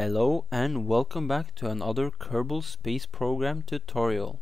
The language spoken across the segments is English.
Hello and welcome back to another Kerbal Space Program tutorial.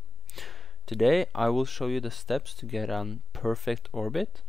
Today I will show you the steps to get an perfect orbit.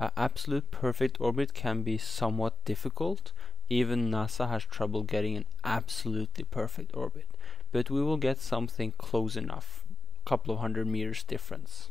An absolute perfect orbit can be somewhat difficult, even NASA has trouble getting an absolutely perfect orbit, but we will get something close enough, a couple of hundred meters difference.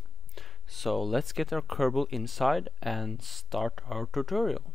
So let's get our Kerbal inside and start our tutorial.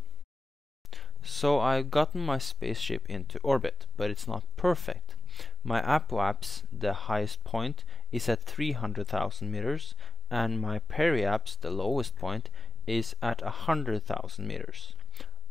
So I've gotten my spaceship into orbit, but it's not perfect. My apoapse, the highest point, is at 300,000 meters, and my periaps, the lowest point, is at 100,000 meters.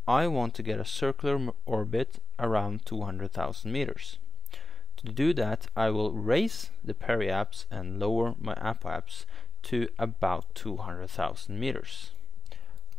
I want to get a circular orbit around 200,000 meters. To do that, I will raise the periaps and lower my apoapse to about 200,000 meters.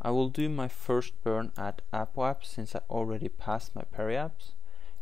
I will do my first burn at apoapse since I already passed my periapse.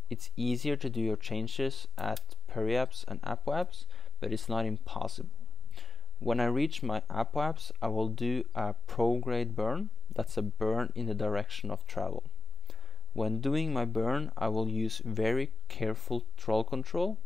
It's easier to do your changes at periapse and apoapse, but it's not impossible. When I reach my apoapse, I will do a prograde burn. That's a burn in the direction of travel. When doing my burn, I will use very careful throttle control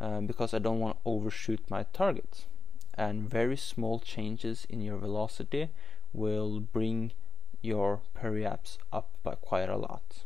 uh, because I don't want to overshoot my target. And very small changes in your velocity will bring your periapse up by quite a lot.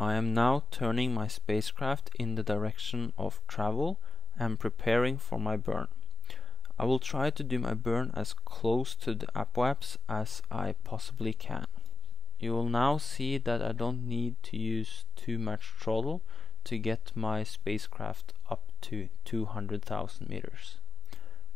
I am now turning my spacecraft in the direction of travel and preparing for my burn. I will try to do my burn as close to the apoapse as I possibly can. You will now see that I don't need to use too much throttle to get my spacecraft up to 200,000 meters.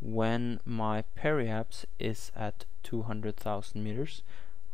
When my periapse is at 200,000 meters,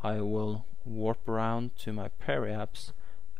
I will warp around to my periapse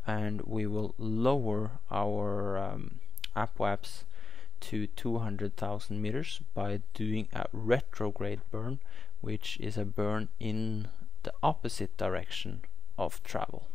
and we will lower our um, apoapse to 200,000 meters by doing a retrograde burn which is a burn in the opposite direction of travel.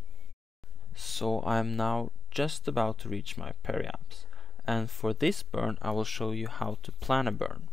So I am now just about to reach my periapse and for this burn I will show you how to plan a burn.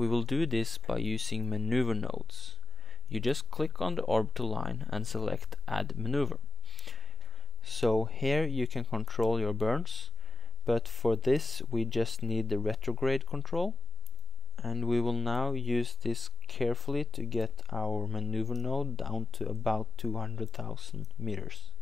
We will do this by using maneuver nodes. You just click on the orbital line and select add maneuver. So here you can control your burns but for this we just need the retrograde control and we will now use this carefully to get our maneuver node down to about 200,000 meters.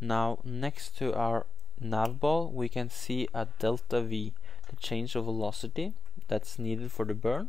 Now next to our nav ball we can see a delta V, the change of velocity that's needed for the burn,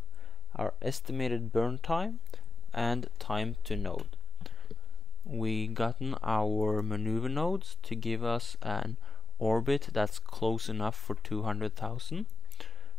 our estimated burn time and time to node. We gotten our maneuver nodes to give us an orbit that's close enough for 200,000.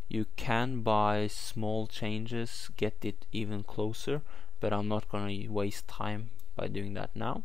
You can by small changes get it even closer, but I'm not gonna waste time by doing that now.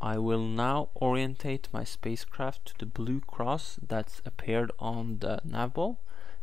I will now orientate my spacecraft to the blue cross that's appeared on the nav ball.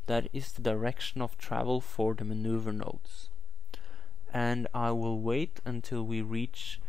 That is the direction of travel for the maneuver nodes. And I will wait until we reach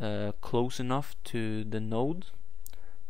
uh, close enough to the node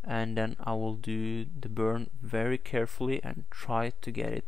and then I will do the burn very carefully and try to get it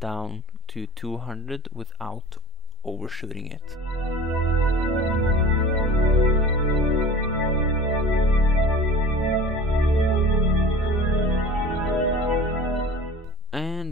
down to 200 without overshooting it.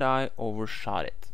And I overshot it.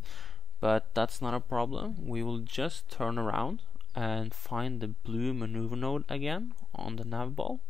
But that's not a problem. We will just turn around and find the blue maneuver node again on the nav ball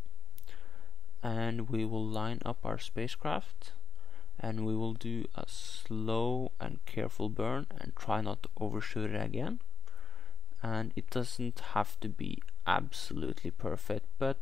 and we will line up our spacecraft and we will do a slow and careful burn and try not to overshoot it again and it doesn't have to be absolutely perfect but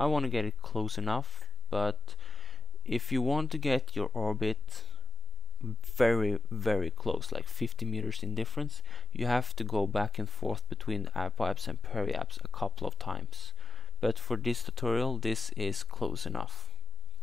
I want to get it close enough but if you want to get your orbit very very close like 50 meters in difference. You have to go back and forth between apoapse and periapse a couple of times. But for this tutorial this is close enough.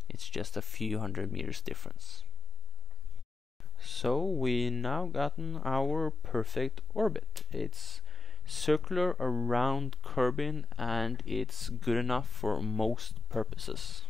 It's just a few hundred meters difference. So we now gotten our perfect orbit. It's circular around Kerbin and it's good enough for most purposes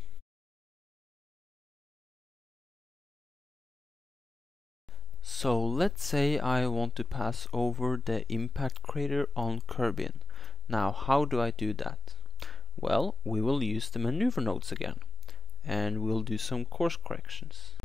So let's say I want to pass over the impact crater on Kerbin. Now how do I do that? Well, we will use the maneuver nodes again. and we'll do some course corrections.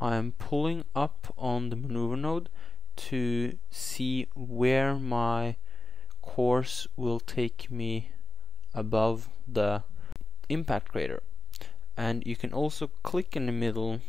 I am pulling up on the maneuver node to see where my course will take me above the impact crater and you can also click in the middle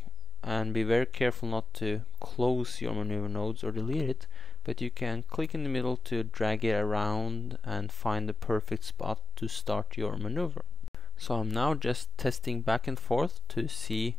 and be very careful not to close your maneuver nodes or delete it but you can click in the middle to drag it around and find the perfect spot to start your maneuver. So I'm now just testing back and forth to see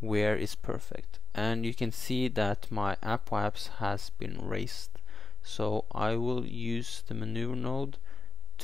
where is perfect. And you can see that my apoapse has been raised. So I will use the maneuver node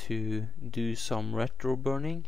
to do some retro burning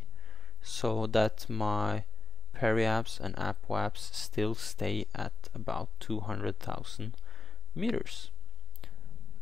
so that my periapse and apoapse still stay at about 200,000 meters.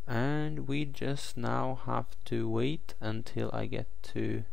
And we just now have to wait until I get to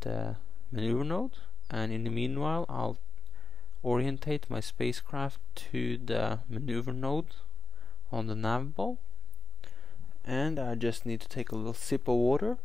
the maneuver node. And in the meanwhile I'll orientate my spacecraft to the maneuver node on the nav ball. And I just need to take a little sip of water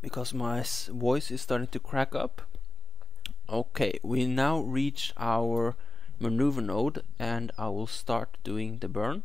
because my voice is starting to crack up okay we now reach our maneuver node and I will start doing the burn.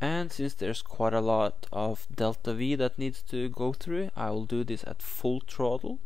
And since there's quite a lot of delta V that needs to go through I will do this at full throttle.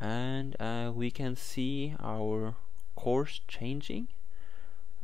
And uh, we can see our course changing.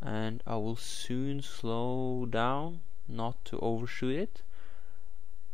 And I will soon slow down not to overshoot it.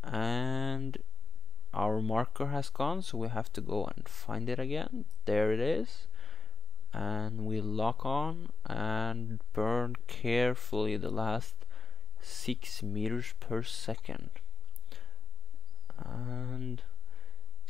And our marker has gone so we have to go and find it again. There it is. And we lock on and burn carefully the last 6 meters per second. And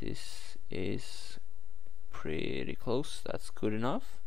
this is pretty close. That's good enough.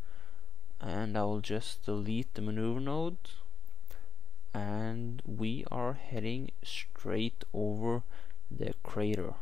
And I will just delete the maneuver node. And we are heading straight over the crater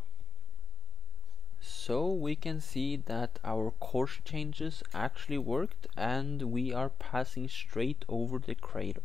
so we can see that our course changes actually worked and we are passing straight over the crater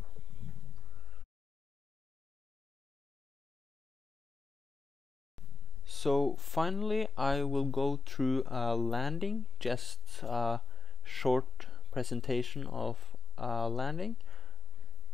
So finally I will go through a landing, just a short presentation of a landing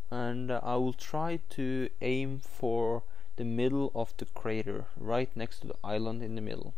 and I will try to aim for the middle of the crater, right next to the island in the middle.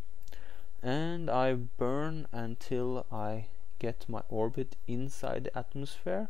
And I burn until I get my orbit inside the atmosphere.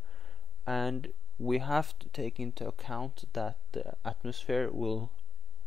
And we have to take into account that the atmosphere will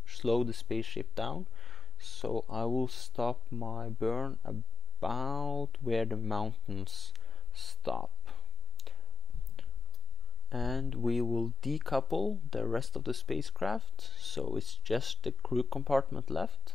slow the spaceship down. So I will stop my burn about where the mountains stop. And we will decouple the rest of the spacecraft. So it's just the crew compartment left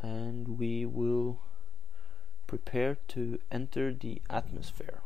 and we will prepare to enter the atmosphere.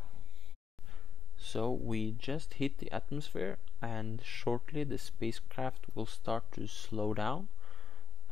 So we just hit the atmosphere and shortly the spacecraft will start to slow down.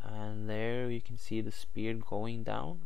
And there you can see the speed going down.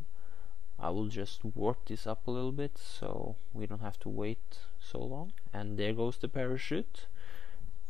I will just warp this up a little bit so we don't have to wait so long. And there goes the parachute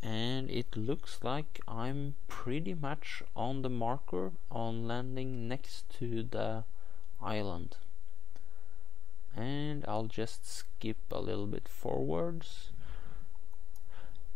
and it looks like I'm pretty much on the marker on landing next to the island. And I'll just skip a little bit forwards.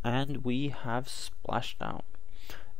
And we have splashdown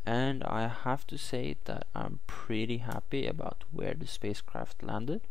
and I have to say that I'm pretty happy about where the spacecraft landed.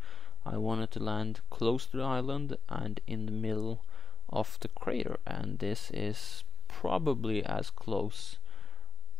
I wanted to land close to the island and in the middle of the crater and this is probably as close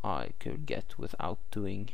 I could get without doing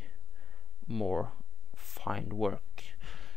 more fine work.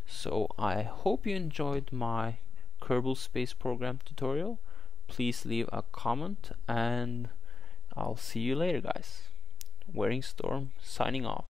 So I hope you enjoyed my Kerbal Space Program tutorial. Please leave a comment and I'll see you later guys. Wearing Storm signing off.